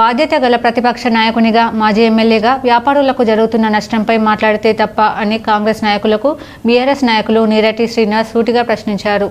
బాధ్యత గల ప్రతిపక్ష నాయకునిగా మాజీ ఎమ్మెల్యేగా వ్యాపారులకు జరుగుతున్న నష్టంపై మాట్లాడితే తప్ప అని కాంగ్రెస్ నాయకులకు బీఆర్ఎస్ నాయకులు నీరటి శ్రీనివాస్ సూటిగా ప్రశ్నించారు.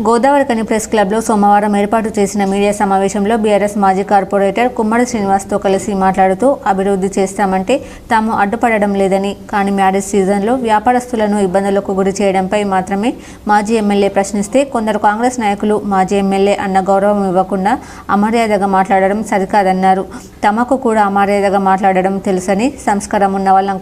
గోదావరి కని ప్రెస్ క్లబ్లో సోమవారం ఏర్పాటు చేసిన మీడియా సమావేశంలో బీఆర్ఎస్ మాజీ కార్పొరేటర్ కుమ్మడి శ్రీనివాస్తో కలిసి మాట్లాడుతూ అభివృద్ధి చేస్తామంటే తాము అడ్డుపడడం లేదని కానీ మ్యారేజ్ సీజన్లో వ్యాపారస్తులను ఇబ్బందులకు గురి చేయడంపై మాత్రమే మాజీ ఎమ్మెల్యే ప్రశ్నిస్తే కొందరు కాంగ్రెస్ నాయకులు మాజీ ఎమ్మెల్యే అన్న గౌరవం ఇవ్వకుండా అమర్యాదగా మాట్లాడడం సరికాదన్నారు. తమకు కూడా అమర్యాదగా మాట్లాడడం తెలుసని సంస్కారం ఉన్న వాళ్ళం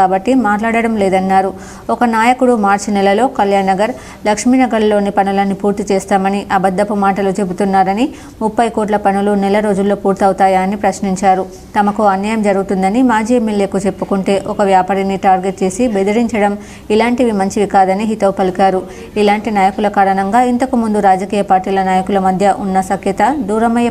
కాబట్టి మాట్లాడడం లేదన్నారు. ఒక నాయకుడు మార్చి నెలలో కళ్యాణ్ నగర్ లక్ష్మీనగర్లోని పనులన్నీ పూర్తి చేస్తామని అబద్ధపు మాటలు చెబుతున్నారని ముప్పై కోట్ల పనులు నెల రోజుల్లో పూర్తవుతాయా అని ప్రశ్నించారు. తమకు అన్యాయం జరుగుతుందని మాజీ ఎమ్మెల్యేకు చెప్పుకుంటే ఒక వ్యాపారిని టార్గెట్ చేసి బెదిరించడం ఇలాంటివి మంచివి కాదని హితవు పలికారు. ఇలాంటి నాయకుల కారణంగా ఇంతకు ముందు రాజకీయ పార్టీల నాయకుల మధ్య ఉన్న సఖ్యత దూరమయ్యే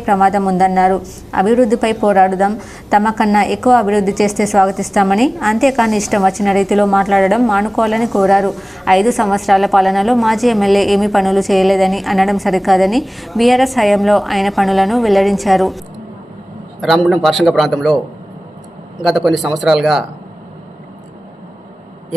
ప్రమాదం ఉందన్నారు. అభివృద్ధిపై పోరాడుదాం. తమ కన్నా ఎక్కువ అభివృద్ధి చేస్తే స్వాగతిస్తామని అంతేకాని ఇష్టం వచ్చిన రీతిలో మాట్లాడడం మానుకోవాలని కోరారు. ఐదు సంవత్సరాల పాలనలో మాజీ ఎమ్మెల్యే ఏమీ పనులు చేయలేదని అనడం సరికాదని బీఆర్ఎస్ హయాంలో ఆయన పనులను వెల్లడించారు. రామగుండం పార్శంగ ప్రాంతంలో గత కొన్ని సంవత్సరాలుగా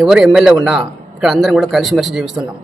ఎవరు ఎమ్మెల్యే ఉన్నా ఇక్కడ అందరం కూడా కలిసిమెలిసి జీవిస్తున్నాం.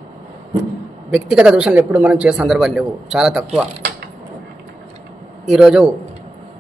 వ్యక్తిగత దూషణలు ఎప్పుడు మనం చేసే సందర్భాలు లేవు. చాలా తక్కువ. ఈరోజు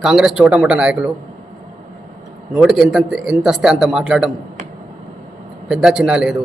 కాంగ్రెస్ చోటమోట నాయకులు నోటికి ఎంత ఎంత వస్తే అంత మాట్లాడడం పెద్ద చిన్న లేదు.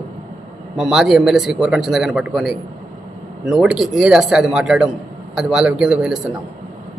మా మాజీ ఎమ్మెల్యే శ్రీ కోరకండ చంద్ర గారిని పట్టుకొని నోటికి ఏది వస్తే అది మాట్లాడడం అది వాళ్ళ విజ్ఞత వేలుస్తున్నాం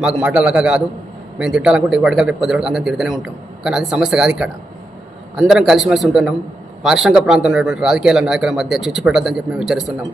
మాకు మాట్లాడలేక కాదు. మేము తిట్టాలనుకుంటే ఇవాడిగా రేపు పొద్దున అందరం తిడుతూనే ఉంటాం. కానీ అది సమస్య కాదు ఇక్కడ. అందరం కలిసిమెలిసి ఉంటున్నాం. పారిశ్రామిక ప్రాంతంలో ఉన్నటువంటి రాజకీయాల నాయకుల మధ్య చిచ్చు పెట్టద్దని చెప్పి మేము విచారిస్తున్నాం.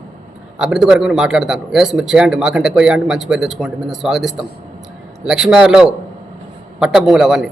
అభివృద్ధి కొరకు మీరు మాట్లాడతాను ఎస్ మీరు చేయండి. మాకంటే ఎక్కువ చేయండి. మంచి పేరు తెచ్చుకోండి. మేము స్వాగతిస్తాం. లక్ష్మీనగర్లో పట్టభూములు అవన్నీ.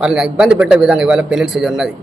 వాళ్ళని ఇబ్బంది పెట్టే విధంగా ఇవాళ పెళ్ళి సీజన్ ఉన్నది.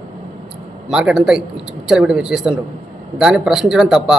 మార్కెట్ అంతా విచ్చలవిడి చేస్తుండ్రు. దాన్ని ప్రశ్నించడం తప్ప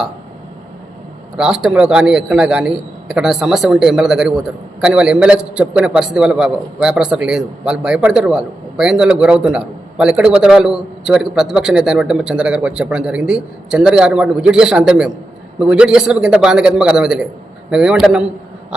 రాష్ట్రంలో కానీ ఎక్కడైనా కానీ ఎక్కడ సమస్య ఉంటే ఎమ్మెల్యే దగ్గరికి పోతారు. కానీ వాళ్ళు ఎమ్మెల్యే చెప్పుకునే పరిస్థితి వాళ్ళ వ్యాపారస్తులకు లేదు. వాళ్ళు భయపడతారు వాళ్ళు. భయాందోళనకు గురవుతున్నారు. వాళ్ళు ఎక్కడికి పోతారు వాళ్ళు? చివరికి ప్రతిపక్ష నేత అయినట్టు మా చంద్ర గారికి వచ్చి చెప్పడం జరిగింది. చంద్ర గారు మాట విజిట్ చేసిన అంతే మేము. మీకు విజిట్ చేసినప్పుడు ఇంత బాగుంది కదా మాకు అర్థమైతే లేదు మేము ఏమంటున్నాం?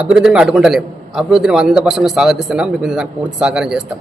అభివృద్ధిని మేము అడ్డుకుంటలేము అభివృద్ధిని వంద పర్సెంట్ స్వాగతిస్తున్నాం మీకు దానికి పూర్తి సహకారం చేస్తాం.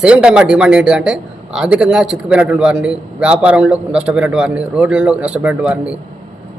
సేమ్ టైం మా డిమాండ్ ఏంటంటే ఆర్థికంగా చిక్కుపోయినటువంటి వారిని వ్యాపారంలో నష్టపోయినటువంటి వారిని రోడ్లలో నష్టపోయినటువంటి వారిని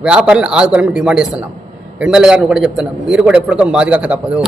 వ్యాపారాన్ని ఆదుకోవాలని డిమాండ్ చేస్తున్నాం. ఎమ్మెల్యే గారిని కూడా చెప్తున్నాం. మీరు కూడా ఎప్పుడొక మాజుగాక తప్పదు.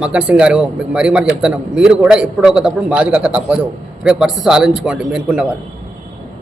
మక్కన్ సింగ్ గారు మీకు మరీ మరీ చెప్తున్నాం. మీరు కూడా ఎప్పుడో ఒక తప్పుడు మాజుగాక తప్పదు. రేపు పరిస్థితి ఆలోచించుకోండి మేనుకున్న వాళ్ళు.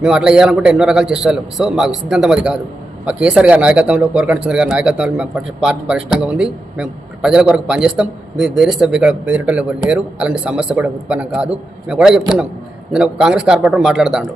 మేము అట్లా చేయాలనుకుంటే ఎన్నో రకాలు చేస్తాం సో మాకు సిద్ధాంతం అది కాదు. మా కేసీఆర్ గారి నాయకత్వంలో కోరకండ చంద్ర గారి నాయకత్వంలో మేము పార్టీ పరిష్టంగా ఉంది. మేము ప్రజల కొరకు పనిచేస్తాం. మీరు బెదిరిస్తే ఇక్కడ బెదిరటం ఎవరు లేరు. అలాంటి సమస్య కూడా ఉత్పన్నం కాదు. మేము కూడా చెప్తున్నాం. నేను ఒక కాంగ్రెస్ కార్పొరేటర్ మాట్లాడతాడు.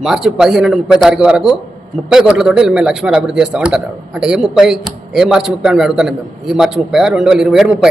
మార్చి పదిహేను నుండి ముప్పై తారీఖు వరకు ముప్పై కోట్లతోటి మేము లక్ష్మణ అభివృద్ధి చేస్తామంటారు అంటే ఏ ముప్పై ఏ మార్చి ముప్పై అని అడుగుతాను మేము. ఈ మార్చి ముప్పై రెండు వేల ఇరవై ఏడు ముప్పై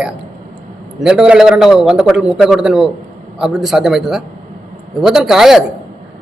నెల రోజులు ఎవరన్నా వంద కోట్లు ముప్పై కోట్లతో అభివృద్ధి సాధ్యమవుతుందా? ఇవ్వదని కాదు అది.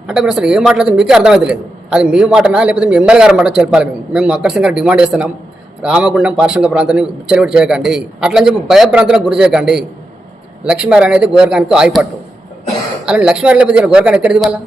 అంటే మీరు అసలు ఏం మాట్లాడితే మీకే అర్థమవుతలేదు లేదు. అది మీ మాటనా లేకపోతే మీ ఎమ్మెల్యే గారు మాట చెప్పాలి మేము. మేము అక్కడి సింగ్ డిమాండ్ చేస్తున్నాం. రామగుండం పార్శ్వంగ ప్రాంతాన్ని చెలవిడి చేయకండి. అట్లని చెప్పి భయ ప్రాంతాలకు గురి చేయకండి. లక్ష్మీవారి అనేది గోరకానికి ఆయిపట్టు. అలాంటి లక్ష్మీవారి లేకపోతే గోరకాన్ని ఎక్కడిది వాళ్ళ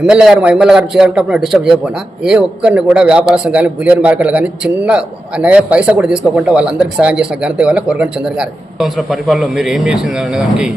ఎమ్మెల్యే గారు మా ఎమ్మెల్యే గారు చేయాలంటే డిస్టర్బ్ చేయకపోయినా ఏ ఒక్కరిని కూడా వ్యాపారస్తులు కానీ బులియర్ మార్కెట్లు కానీ చిన్న అనే పైసా కూడా తీసుకోకుండా వాళ్ళందరికీ సాయం చేసిన ఘనత వల్ల కోరగండి చంద్ర గారు. సంవత్సరాల పరిపాలనలో మీరు ఏం చేసింది దానికి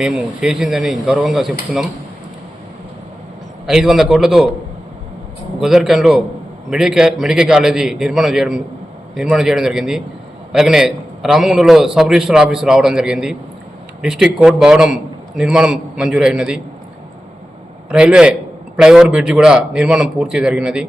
మేము చేసిందని గౌరవంగా చెప్తున్నాం. ఐదు వందల కోట్లతో గుజర్కన్లో మెడికే మెడికల్ కాలేజీ నిర్మాణం చేయడం నిర్మాణం చేయడం జరిగింది. అలాగనే రామగుండలో సబ్ రిజిస్టర్ ఆఫీస్ రావడం జరిగింది. డిస్టిక్ కోర్ట్ భవనం నిర్మాణం మంజూరైనది. రైల్వే ఫ్లైఓవర్ బ్రిడ్జ్ కూడా నిర్మాణం పూర్తి జరిగినది.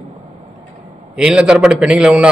ఏళ్ళ తరబడి పెండింగ్లో ఉన్న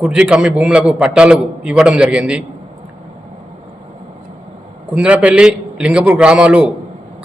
కుర్జీ కమ్మి భూములకు పట్టాలు ఇవ్వడం జరిగింది. కుంద్రపల్లి లింగపూర్ గ్రామాలు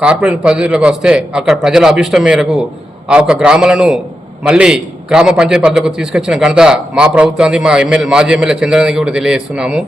కార్పొరేట్ పరిధిలోకి వస్తే అక్కడ ప్రజల అభిష్టం మేరకు ఆ యొక్క గ్రామాలను మళ్ళీ గ్రామ పంచాయతీ పద్ధతికి తీసుకొచ్చిన ఘనత మా ప్రభుత్వాన్ని మా ఎమ్మెల్యే మాజీ ఎమ్మెల్యే చంద్రానికి కూడా తెలియజేస్తున్నాము.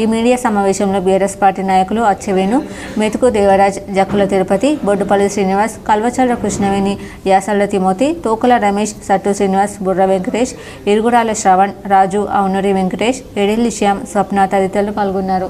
ఈ మీడియా సమావేశంలో బీఆర్ఎస్ పార్టీ నాయకులు అచ్చవేణు మెతుకు దేవరాజ్ జక్కుల తిరుపతి బొడ్డుపల్లి శ్రీనివాస్ కల్వచర్ల కృష్ణవేణి యాసల్ల తిమోతి తోకల రమేష్ సట్టు శ్రీనివాస్ బుర్ర వెంకటేష్ ఇరుగుడాల శ్రవణ్ రాజు అవునూరి వెంకటేష్ ఎడిల్లి శ్యామ్ స్వప్న తదితరులు పాల్గొన్నారు.